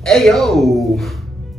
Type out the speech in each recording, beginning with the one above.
all. Hey yo,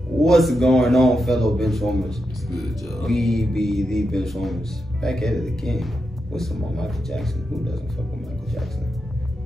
what's going on, fellow benchwarmers? It's good, y'all. We be the benchwarmers back at it again with some more Michael Jackson. Who doesn't fuck with Michael Jackson?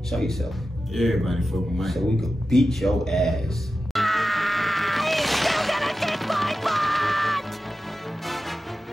Show yourself Everybody fuck with Mike. so we could beat your ass. You gotta get my butt!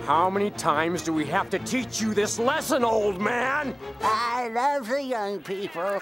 How many times do we have to teach you this lesson, old man? I love the young people.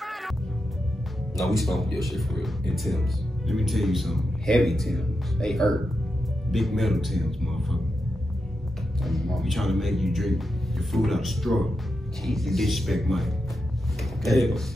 No, we smoke your shit for real. In Tim's. Let me tell you something. Heavy Tims, they hurt. Big metal Tim's, motherfucker. Um, We trying to make you drink your food out of straw. You Jesus, disrespect Mike. goodness.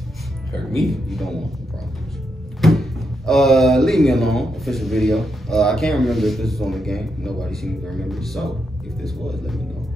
Hurt me. You don't want some problems. Uh, leave me alone. Official video. Uh, I can't remember if this was on the game. Nobody seems to remember. So, if this was, let me know.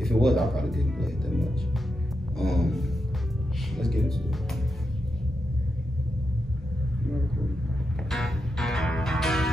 If it was, I probably didn't play it that much. Um, let's get into it. Am I recording?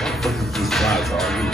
What the fuck is these slides are you?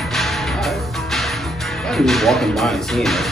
I was just walking by and seeing that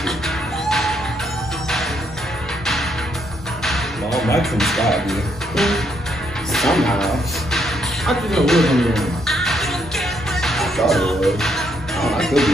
No, I'm back from the sky, dude. shit. Somehow. I think I was on own. I thought it was. I, don't know, I could be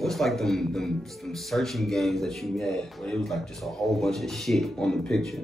what's like them them them searching games that you had where it was like just a whole bunch of shit on the picture,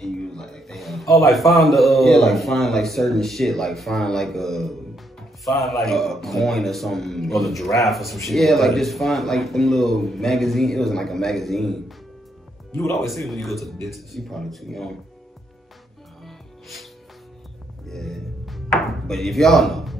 and you was like, like they had. Oh, like find the uh, Yeah, like find like certain shit, like find like a, find like a coin or something. or the giraffe or some shit. yeah, like that. just find like them little magazine. It wasn't like a magazine. You would always see it when you go to the dentist. You probably too young. Yeah. But if y'all know,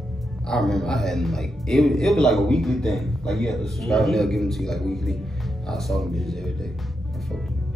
I remember I had like it would it would be like a weekly thing. Like you had to subscribe and they'll give them to you like weekly. I saw them bitches every day. I fucked them.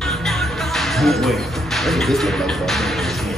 Wait. That's what this look like.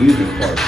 That's amusement part.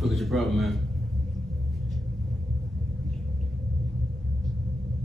Look at your problem, man.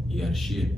You got shit.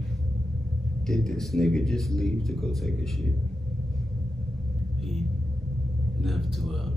Did this nigga just leave to go take a shit? He left to uh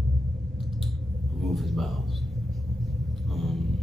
remove his bowels. Um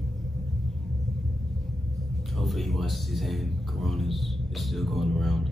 hopefully he washes his hand. Corona's is still going around.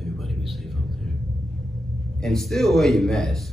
Everybody be safe out there. and still wear your mask.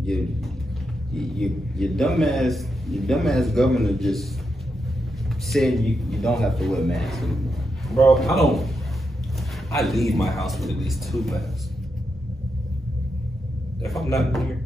You, you, you your dumbass, your dumbass governor just said you, you don't have to wear masks anymore. Bro, I don't. I leave my house with at least two masks. If I'm not in here,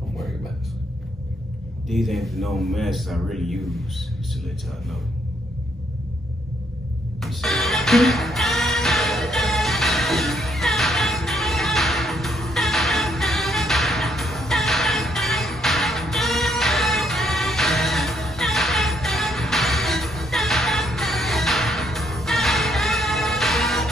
I'm wearing a mask. These ain't no masks I really use, just to let y'all know.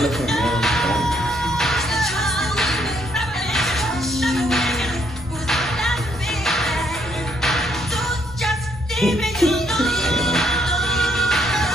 Elephant Man. um,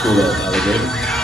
Cool up, alligator.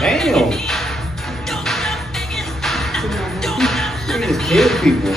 Damn. He just killed people.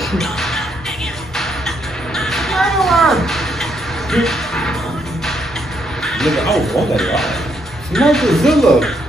Nigga, I on that ride. Smokerzilla. Well,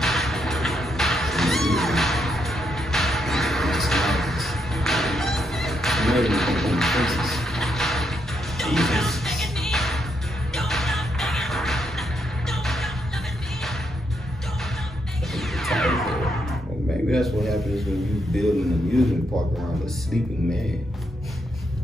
maybe that's what happens when you build an amusement park around a sleeping man.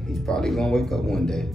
He's probably gonna wake up one day.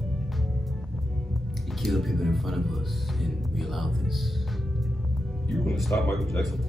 He killed people in front of us, and we allowed this. You were gonna stop Michael Jackson?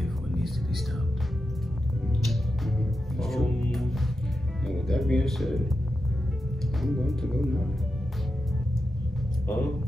Everyone needs to be stopped. Um, And with that being said, I'm going to go now. um,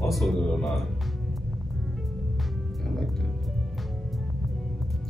also good or not.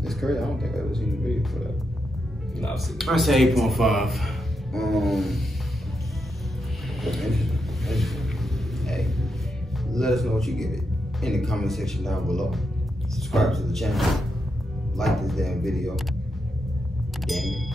It's crazy. I don't think I've ever seen the video for that. Nah, I've seen it. I say 8.5. Um, interesting. Interesting. Hey, let us know what you give it in the comment section down below. Subscribe to the channel. Like this damn video. Damn it.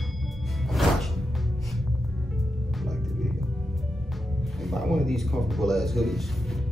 I'm watching. Like the video. And buy one of these comfortable ass hoodies.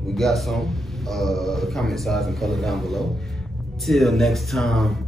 We got some. Uh, comment size and color down below. Till next time.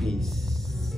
Peace.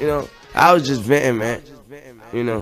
You know, I was just venting, man. You know.